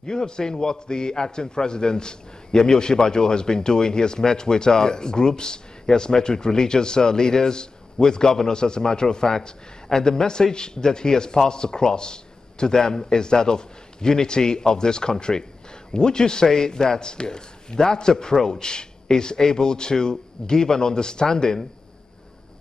You have seen what the acting president, Yemi Osinbajo, has been doing. He has met with uh, yes. groups, he has met with religious uh, leaders, with governors, as a matter of fact. And the message that he has passed across to them is that of unity of this country. Would you say that yes. that approach is able to give an understanding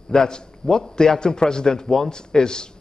that what the acting president wants is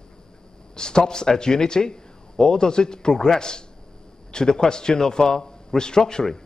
stops at unity, or does it progress to the question of uh, restructuring?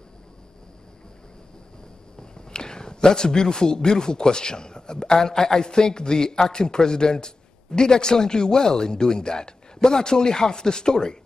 That's a beautiful, beautiful question. And I, I think the acting president did excellently well in doing that. But that's only half the story.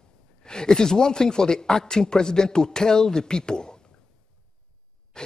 It is one thing for the acting president to tell the people.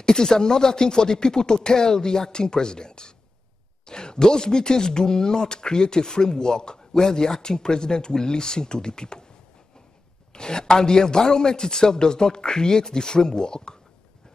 It is another thing for the people to tell the acting president. Those meetings do not create a framework where the acting president will listen to the people. And the environment itself does not create the framework.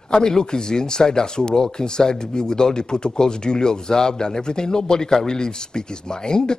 I mean, look, he's inside Aso Rock, inside with all the protocols duly observed and everything. Nobody can really speak his mind.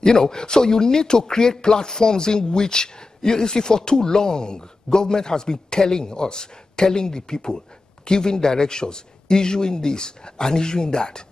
You know, so you need to create platforms in which, you see, for too long, government has been telling us, telling the people, giving directions, issuing this and issuing that.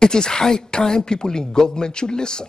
It is high time people in government should listen.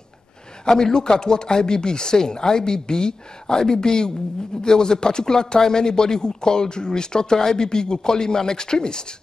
I mean, look at what IBB is saying. IBB, IBB, there was a particular time anybody who called restructure IBB would call him an extremist.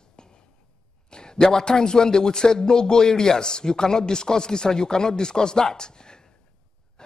There were times when they would say no go areas. You cannot discuss this and you cannot discuss that.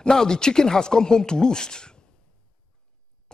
Now the chicken has come home to roost.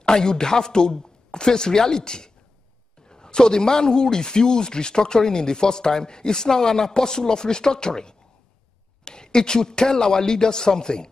And you'd have to face reality. So the man who refused restructuring in the first time is now an apostle of restructuring. It should tell our leaders something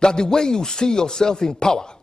that the way you see yourself in power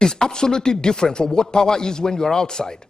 is absolutely different from what power is when you are outside.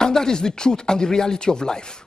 And that is the truth and the reality of life.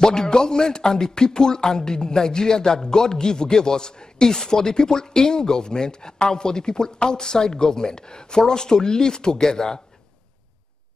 But the government and the people and the Nigeria that God give, gave us is for the people in government and for the people outside government. For us to live together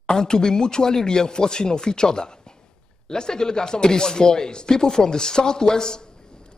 and to be mutually reinforcing of each other. Let's take a look at some it of what is for raised. people from the southwest.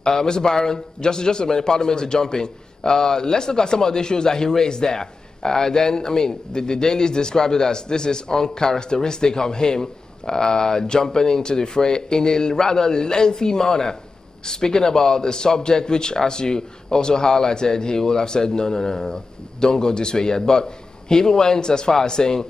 Uh, Mr. Byron, just, just a minute, pardon me to jump in. Uh, let's look at some of the issues that he raised there. Uh, then, I mean, the, the dailies described it as this is uncharacteristic of him uh, jumping into the fray in a rather lengthy manner, speaking about a subject which, as you also highlighted, he would have said, no, no, no, no, don't go this way yet. But he even went as far as saying,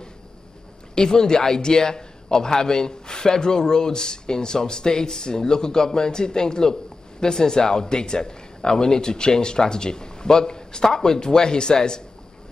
even the idea of having federal roads in some states, in local governments, he thinks, look, these things are outdated and we need to change strategy. But start with where he says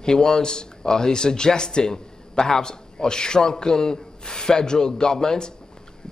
he wants, uh, he's suggesting perhaps a shrunken federal government,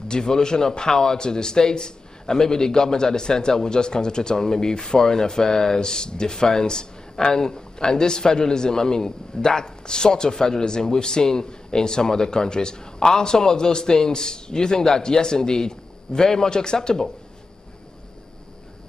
devolution of power to the states, and maybe the government at the center will just concentrate on maybe foreign affairs, defense, and and this federalism, I mean, that sort of federalism we've seen in some other countries. Are some of those things, you think that, yes, indeed, very much acceptable?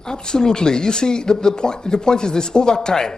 Absolutely. You see, the, the, point, the point is this over time,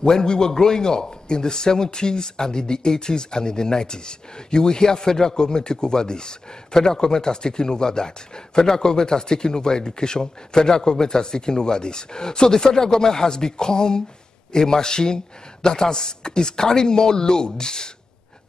when we were growing up in the 70s and in the 80s and in the 90s, you will hear federal government take over this. Federal government has taken over that. Federal government has taken over education. Federal government has taken over this. So the federal government has become a machine that has, is carrying more loads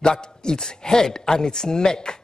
that its head and its neck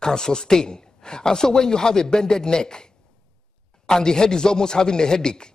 can sustain. And so when you have a bended neck and the head is almost having a headache,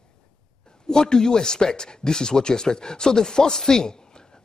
what do you expect? This is what you expect. So the first thing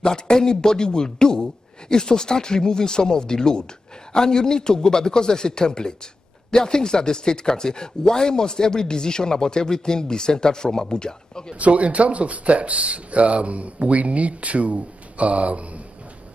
that anybody will do is to start removing some of the load. And you need to go back because there's a template. There are things that the state can say. Why must every decision about everything be centered from Abuja? Okay. So, in terms of steps, um, we need to um,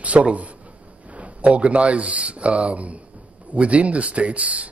sort of organize um, within the states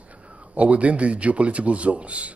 or within the geopolitical zones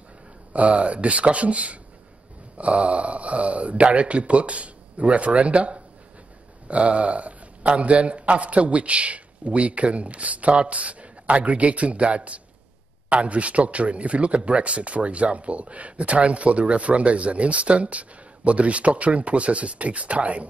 uh, discussions, uh, uh, directly put, referenda, uh, and then after which we can start aggregating that and restructuring. If you look at Brexit, for example, the time for the referenda is an instant, but the restructuring process takes time.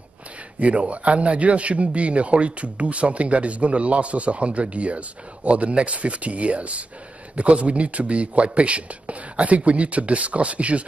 You know, and Nigerians shouldn't be in a hurry to do something that is going to last us 100 years or the next 50 years because we need to be quite patient. I think we need to discuss issues.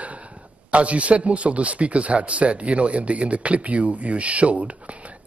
As you said, most of the speakers had said, you know, in the, in the clip you, you showed,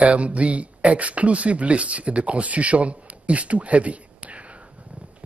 um, the exclusive list in the Constitution is too heavy.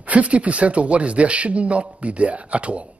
50% of what is there should not be there at all.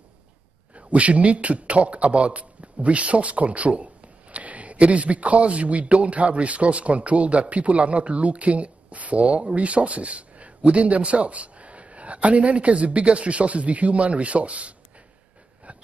We should need to talk about resource control. It is because we don't have resource control that people are not looking for resources within themselves. And in any case, the biggest resource is the human resource.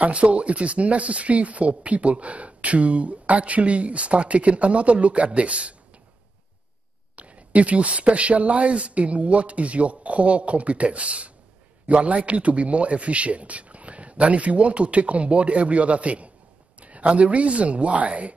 And so it is necessary for people to actually start taking another look at this. If you specialize in what is your core competence, you are likely to be more efficient than if you want to take on board every other thing. And the reason why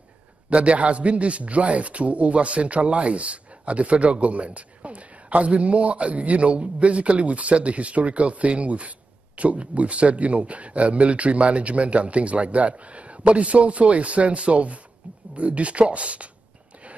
that there has been this drive to over centralize at the federal government has been more, you know, basically we've said the historical thing, we've, we've said, you know, uh, military management and things like that. But it's also a sense of distrust.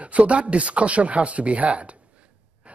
So that discussion has to be had.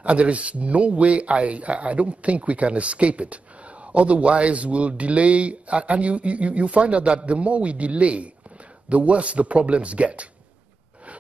And there is no way, I, I don't think we can escape it. Otherwise, we'll delay. And you, you, you find out that the more we delay, the worse the problems get.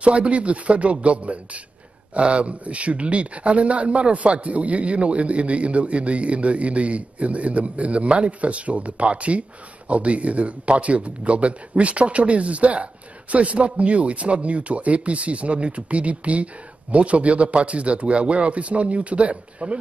So I believe the federal government um, should lead. And in a matter of fact, you, you know, in the in the in the in the in the in the in the, in the, manifesto of the party, of the, the party of government, restructuring is there. So it's not new. It's not new to APC. It's not new to PDP. Most of the other parties that we are aware of, it's not new to them.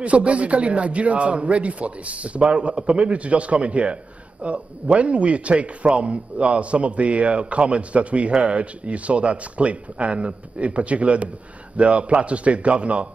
So basically, Nigerians um, are ready for this. Mr. Bar, permit me to just come in here. Uh, when we take from uh, some of the uh, comments that we heard, you saw that clip, and in particular, the, the Plateau State governor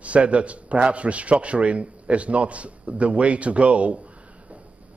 said that perhaps restructuring is not the way to go.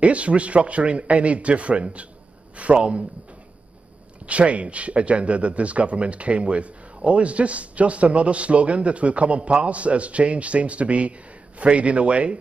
Is restructuring any different from change agenda that this government came with? Or is this just another slogan that will come and pass as change seems to be fading away?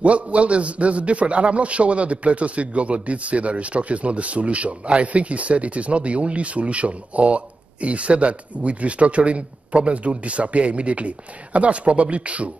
Well, well, there's, there's a difference, and I'm not sure whether the Plateau State governor did say that restructuring is not the solution. I think he said it is not the only solution, or he said that with restructuring, problems don't disappear immediately. And that's probably true.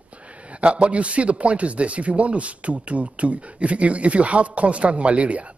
Uh, but you see, the point is this: if you want to, to, to, to if, you, if you have constant malaria,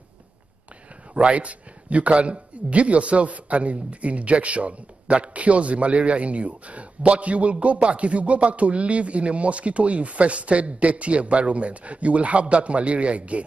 right, you can give yourself an in injection that cures the malaria in you. But you will go back, if you go back to live in a mosquito infested, dirty environment, you will have that malaria again.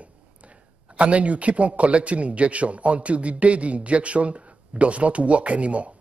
And then you keep on collecting injection until the day the injection does not work anymore.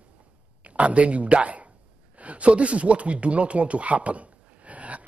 And then you die. So this is what we do not want to happen.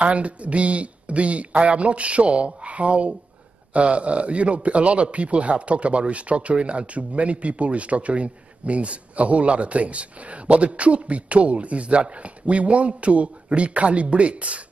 And the, the, I am not sure how uh, uh, you know, a lot of people have talked about restructuring, and to many people, restructuring means a whole lot of things. But the truth be told is that we want to recalibrate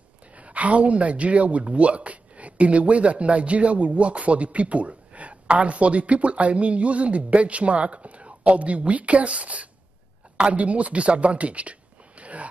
how Nigeria would work in a way that Nigeria will work for the people. And for the people, I mean using the benchmark of the weakest and the most disadvantaged.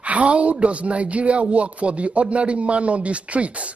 How does Nigeria work for the ordinary man on the streets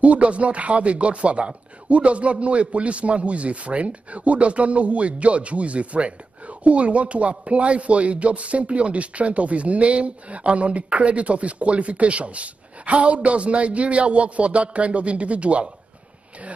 who does not have a godfather, who does not know a policeman who is a friend, who does not know who a judge who is a friend, who will want to apply for a job simply on the strength of his name and on the credit of his qualifications. How does Nigeria work for that kind of individual?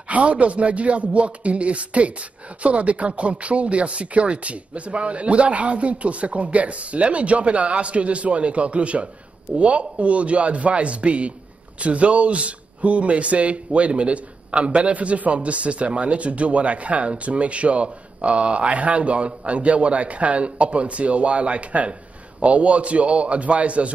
How does Nigeria work in a state so that they can control their security Byron, without having to second guess? Let me jump in and ask you this one in conclusion. What would your advice be to those who may say, wait a minute, I'm benefiting from this system. I need to do what I can to make sure uh, I hang on and get what I can up until while I can. Or what's your advice as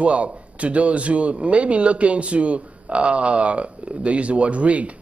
well to those who may be looking to, uh, they use the word rig,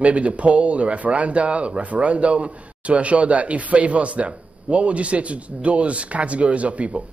maybe the poll, the referenda, the referendum, to ensure that it favors them? What would you say to those categories of people?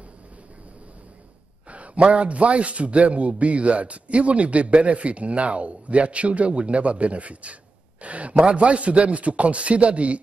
My advice to them will be that even if they benefit now, their children will never benefit. My advice to them is to consider the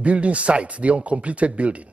building site, the uncompleted building.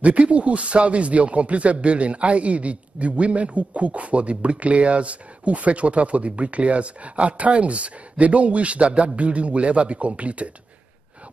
The people who service the uncompleted building, i.e., the, the women who cook for the bricklayers, who fetch water for the bricklayers, at times they don't wish that that building will ever be completed.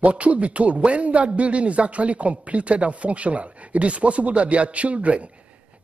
But truth be told, when that building is actually completed and functional, it is possible that their children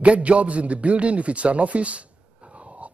get jobs in the building if it's an office,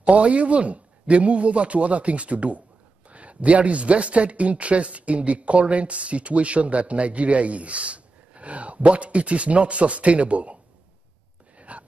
or even they move over to other things to do. There is vested interest in the current situation that Nigeria is, but it is not sustainable.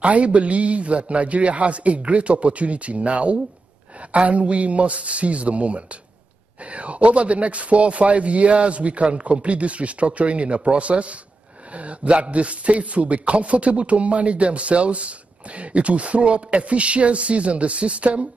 I believe that Nigeria has a great opportunity now, and we must seize the moment. Over the next four or five years, we can complete this restructuring in a process that the states will be comfortable to manage themselves. It will throw up efficiencies in the system.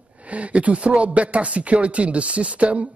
It will throw up better security in the system.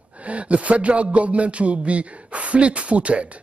The federal government will be fleet footed,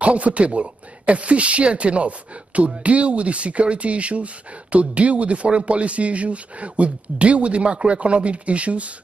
comfortable, efficient enough to deal with the security issues, to deal with the foreign policy issues, with deal with the macroeconomic issues.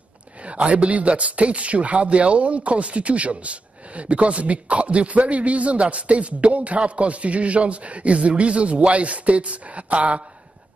I believe that states should have their own constitutions. Because, because the very reason that states don't have constitutions is the reasons why states are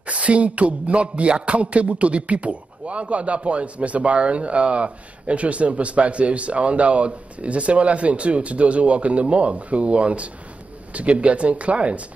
seen to not be accountable to the people. Well, Uncle, at that point, Mr. Byron, uh, interesting perspectives. I wonder is a similar thing too to those who work in the morgue who want to keep getting clients.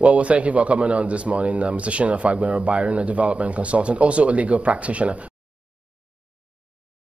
Well, well, thank you for coming on this morning, uh, Mr. Shina Fagbenro Byron, a development consultant, also a legal practitioner.